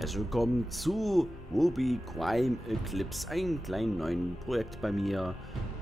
Herzlich willkommen zu Ruby Crime Eclipse, einem kleinen neuen Projekt bei mir.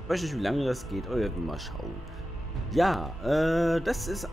Ich weiß nicht, wie lange das geht, aber wir werden mal schauen. Ja, äh, das ist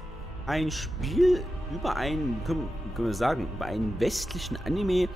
ein Spiel über einen, können, können wir sagen, über einen westlichen Anime.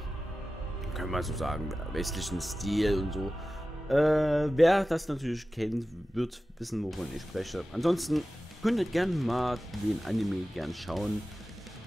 Können wir so sagen, westlichen Stil und so. Äh, wer das natürlich kennt, wird wissen, wovon ich spreche. Ansonsten könnt ihr gerne mal den Anime gern schauen.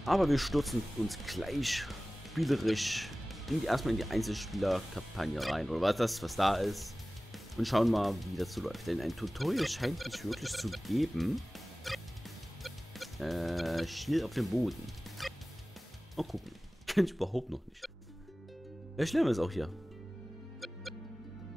Aber wir stürzen uns gleich spielerisch in die, erstmal in die Einzelspieler-Kampagne rein. Oder was das, was da ist. Und schauen mal, wie das so läuft. Denn ein Tutorial scheint nicht wirklich zu geben. Äh, Schiel auf dem Boden. Mal gucken. Kennt ich überhaupt noch nicht. Vielleicht lernen wir es auch hier.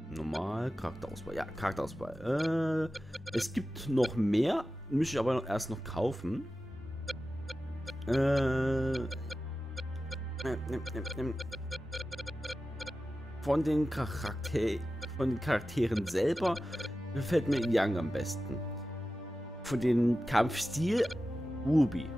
Normal, Charakterauswahl. Ja, Charakterauswahl. Äh, es gibt noch mehr. Muss ich aber noch erst noch kaufen. Äh, von den, Charakter von den Charakteren selber gefällt mir Yang am besten. Von den Kampfstil Ruby.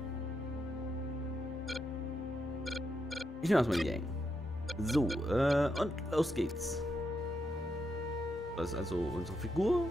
Ich nehme erstmal Yang. So, äh, und los geht's. Das ist also unsere Figur.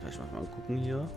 Vielleicht mal gucken hier.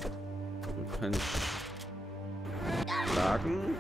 Kann ich sagen.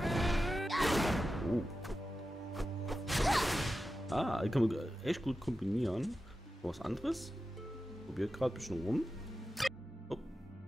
Oh. Ah, kann man echt gut kombinieren. Was anderes? Probiert gerade ein bisschen rum. Oh,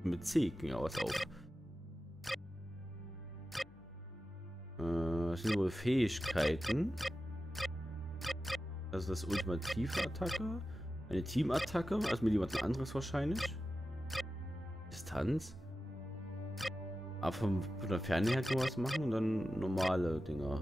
mit C ging ja was auf. Äh, das sind wohl Fähigkeiten. Ist das ultimative Attacke. Eine Teamattacke, also mit jemand anderes wahrscheinlich. Distanz. Aber vom, von der Ferne her kann man was machen und dann normale Dinger.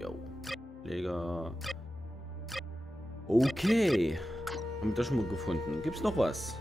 Jo. Leger. Okay. Haben wir das schon mal gefunden. Gibt's noch was?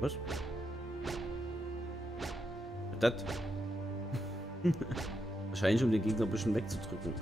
Was? Das? Wahrscheinlich um den Gegner ein bisschen wegzudrücken.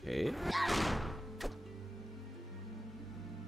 Okay.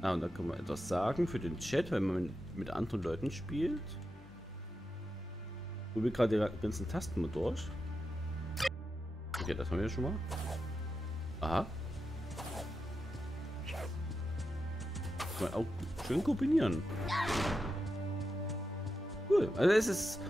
Ah, und da kann man etwas sagen für den Chat, wenn man mit anderen Leuten spielt. Wo wir gerade die ganzen Tasten mal durch. Okay, das haben wir schon mal. Aha. Kann man auch schön kombinieren. Cool. Also es ist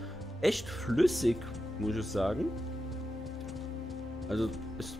echt flüssig, muss ich sagen. Also es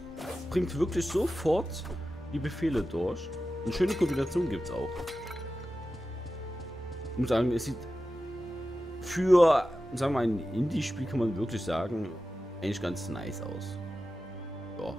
bringt wirklich sofort die Befehle durch. Eine schöne Kombination gibt es auch. Ich muss sagen, es sieht für, sagen wir mal, ein Indie-Spiel kann man wirklich sagen, eigentlich ganz nice aus. Ja.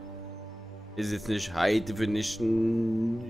Ist jetzt nicht High Definition,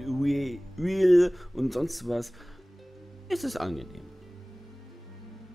Real und sonst was. Es ist angenehm.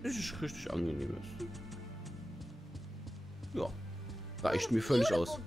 Es ist richtig angenehm. Ja. Reicht mir völlig aus.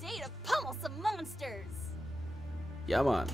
Ja, Mann.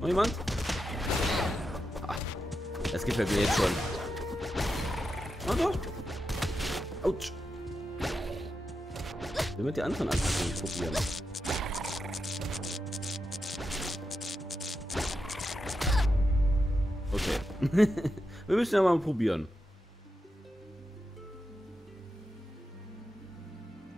Noch jemand? Ah, das gefällt mir jetzt schon. Oh doch. Autsch. Will mit die anderen Attacken probieren. Wir müssen ja mal probieren.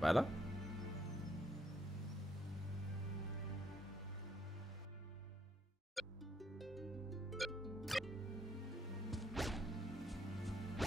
Weiter?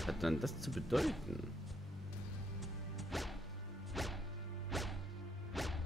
hat dann das zu bedeuten?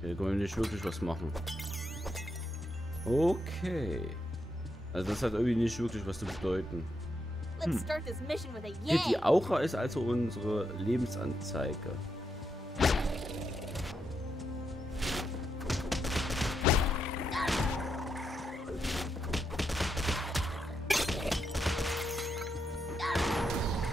Wir können nicht wirklich was machen. Okay. Also das hat irgendwie nicht wirklich was zu bedeuten. Hm. Die Aura ist also unsere Lebensanzeige.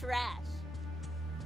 Trash.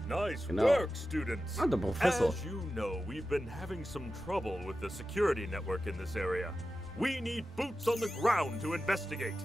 Nice Genau. work, students. Ah, der Professor. As you know, we've been having some trouble with the security network in this area. We need boots on the ground to investigate.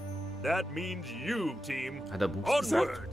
That means you, team. Hat er Boobs gesagt?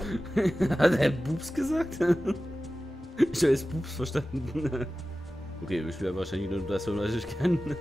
Onward! Hat er Boobs gesagt? ich habe jetzt Boobs verstanden. okay, ich will wahrscheinlich nur das, was ich kann. Soll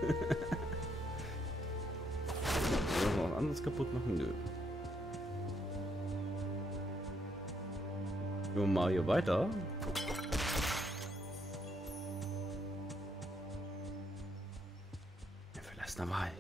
ich noch was anderes kaputt machen? Nö. Wir mal hier weiter. Der verlassene Wald.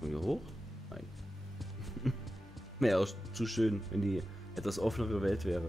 Und hier hoch? Nein. Wäre auch zu schön, wenn die etwas offenere Welt wäre.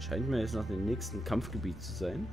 Scheint mir jetzt nach dem nächsten Kampfgebiet zu sein.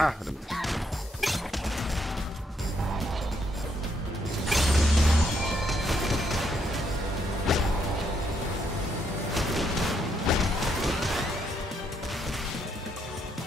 Ah, verdammt.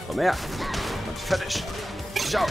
Komm her. Dich fertig. Ciao.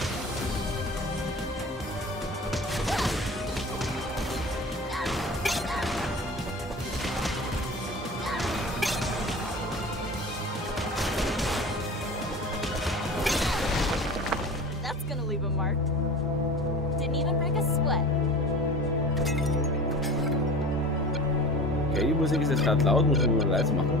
Gerade laut, muss man leise machen.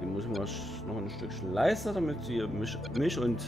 Die muss ich mal noch ein Stückchen leiser, damit ihr mich, mich und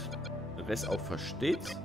den Rest auch versteht.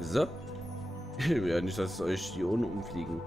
So. Ich will ja nicht, dass euch die Ohren umfliegen.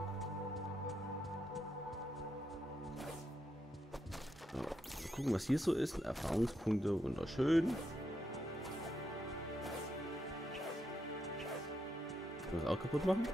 So, gucken, was hier so ist. Erfahrungspunkte, wunderschön. Kann man das auch kaputt machen?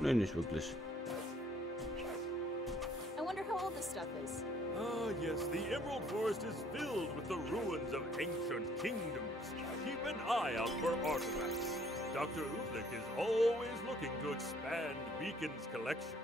Nee, nicht wirklich. I wonder how old this stuff is. Ah, yes, the Emerald Forest is filled with the ruins of ancient kingdoms. Keep an eye out for artifacts. Dr. Uzlik is always looking to expand Beacon's collection.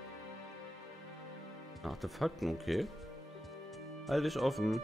Artefakten, okay. Halt dich offen.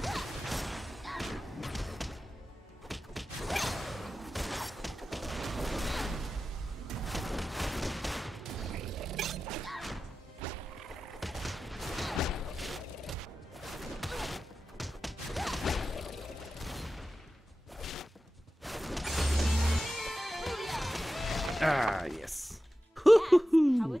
Ah, yes. Done.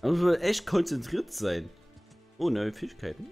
Da muss man echt konzentriert sein. Oh, neue Fähigkeiten.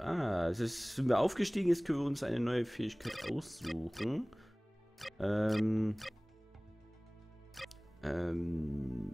Ah, es ist, sind wir aufgestiegen, jetzt können wir uns eine neue Fähigkeit aussuchen. Ähm. Ähm.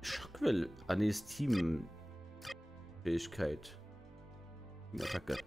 Schockwelle. Ah, nee, ist Team. Fähigkeit. Attacke.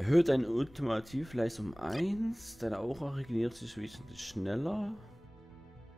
Erhöht deine Ultimativleistung um 1. Deine Aura regeneriert sich wesentlich schneller.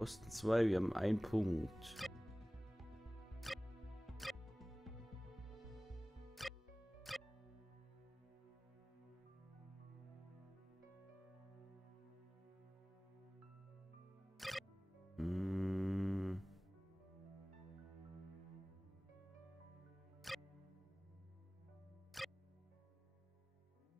Kosten 2, wir haben einen Punkt.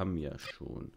Haben wir schon.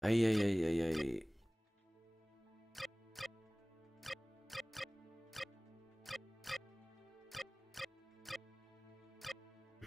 Eieieiei.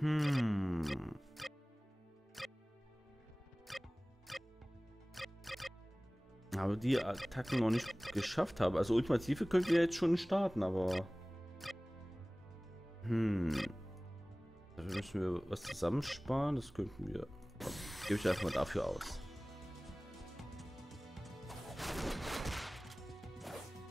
Hm. Aber die Attacken noch nicht geschafft habe. Also Ultimative könnten wir jetzt schon starten, aber Hm. Müssen wir was zusammensparen. Das könnten wir. Gebe ich einfach mal dafür aus.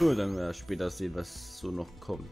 Nur dann wir später sehen, was so noch kommt.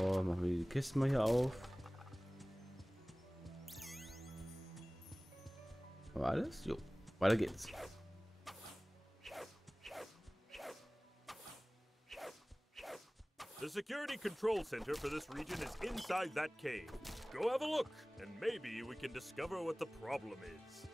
Oh, machen wir die Kisten mal hier auf. War alles? Jo. Weiter geht's. The security control center for this region is inside that cave. Go have a look, and maybe we can discover what the problem is.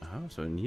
Aha, was soll denn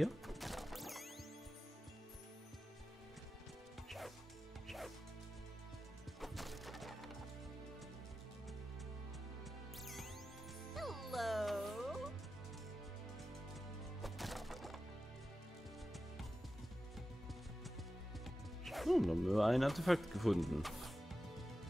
Hm, dann haben wir ein Artefakt gefunden.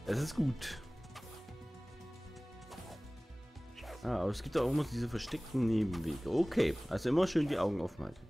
Es ist gut. Ah, aber es gibt auch immer diese versteckten Nebenwege. Okay, also immer schön die Augen offen halten.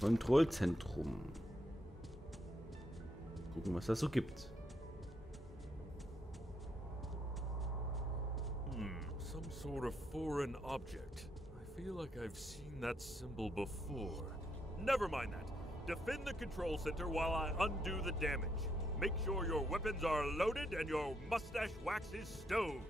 Kontrollzentrum. Gucken, was das so gibt. Hmm, some sort of foreign object. Feel like I've seen that symbol before. Never mind that. Defend the control center while I undo the damage. Make sure your weapons are loaded and your mustache wax is stowed.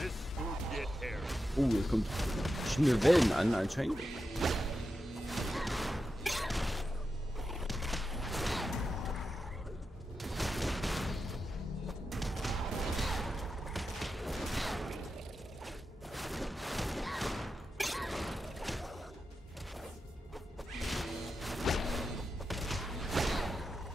This could get hairy. Oh, jetzt kommt verschiedene Wellen an anscheinend.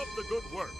Up the good work.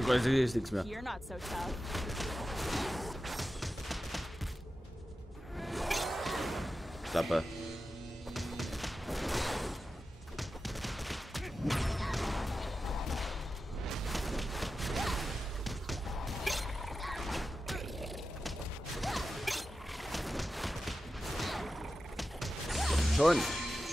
Ich weiß, hier ist nichts mehr. You're not so tough. Klappe.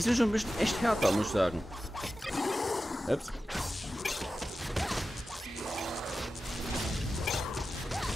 Die sind schon ein bisschen echt härter, muss ich sagen. Ups.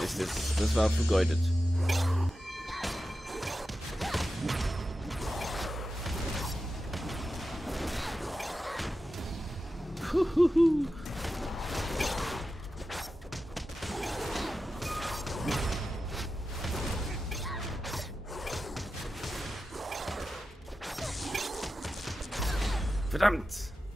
Das, das, das war vergeudet.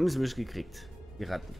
Haben sie mich gekriegt. Die Ratten.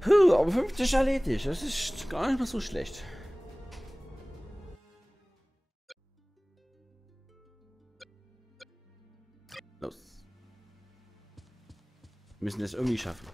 Puh, aber 50 erledigt. Das ist gar nicht mal so schlecht. Los. Wir müssen das irgendwie schaffen.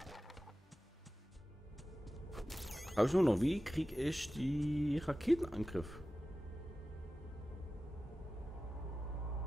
Habe ich nur noch, wie kriege ich die Raketenangriff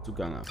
zugange?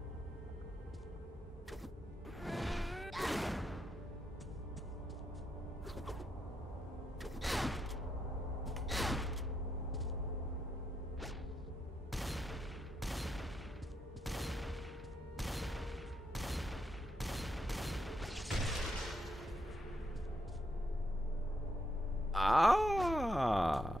Ah,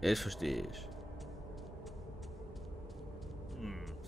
jetzt verstehe ich.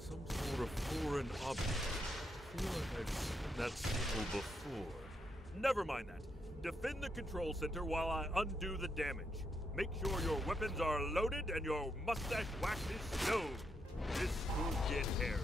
Some sort of foreign object. I before. Never mind that. Defend the control center while I undo the damage. Make sure your weapons are loaded and your mustache wax is stowed. This could get hairy.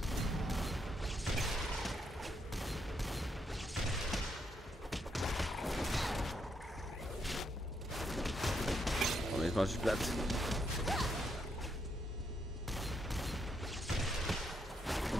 Jetzt mach ich Platz.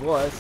Was?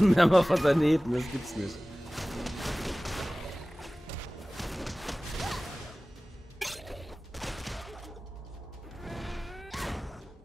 Mehrmal von daneben, das gibt's nicht.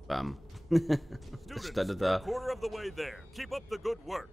Bam. Students, Stand we're da. quarter of the way there. Keep up the good work.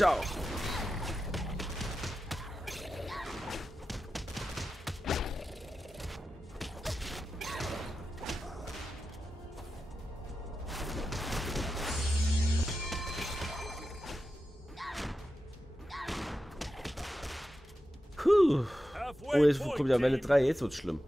Ja, Puh. Oh, jetzt kommt ja Welle team. 3, jetzt wird's schlimm.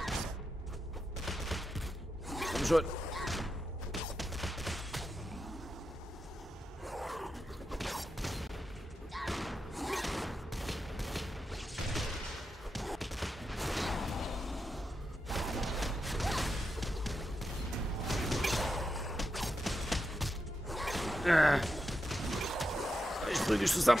Ich drücke dich zusammen.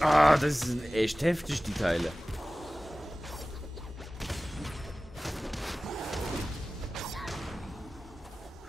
Ah, das sind echt heftig, die Teile.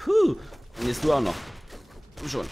Puh. Und jetzt du auch noch. Komm schon.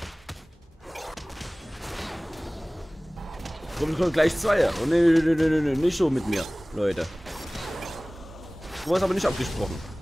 Komm, komm, gleich zwei. Oh, nee, nee, nee, nee, nee, nicht so mit mir, Leute. Du hast aber nicht abgesprochen.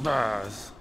Was?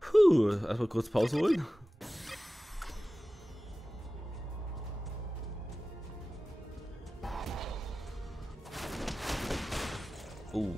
Puh, erstmal kurz Pause holen. Oh.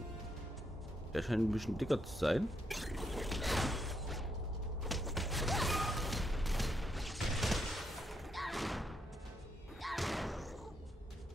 Der scheint ein bisschen dicker zu sein.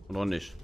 Noch nicht.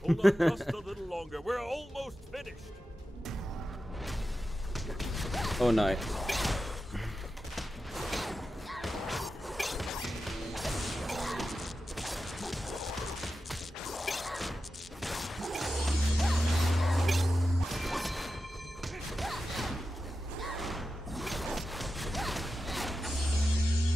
Oh nein.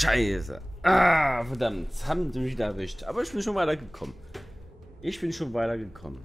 Scheiße. Ah, verdammt. Haben sie mich wieder erwischt. Aber ich bin schon weitergekommen. Ich bin schon weitergekommen.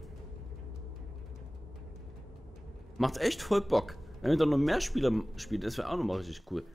Macht echt voll Bock. Wenn doch noch mehr Spieler spielen, das wäre auch nochmal richtig cool.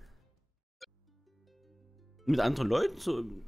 Mit anderen Leuten so im,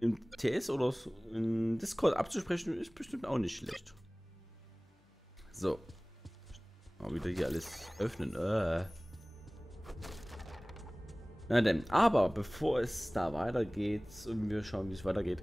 im TS oder so im Discord abzusprechen, ist bestimmt auch nicht schlecht. So. Mal wieder hier alles öffnen. Äh. Na denn, aber bevor es da weitergeht und wir schauen, wie es weitergeht,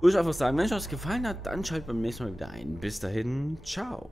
würde ich einfach sagen, wenn euch das gefallen hat, dann schaltet beim nächsten Mal wieder ein. Bis dahin, ciao.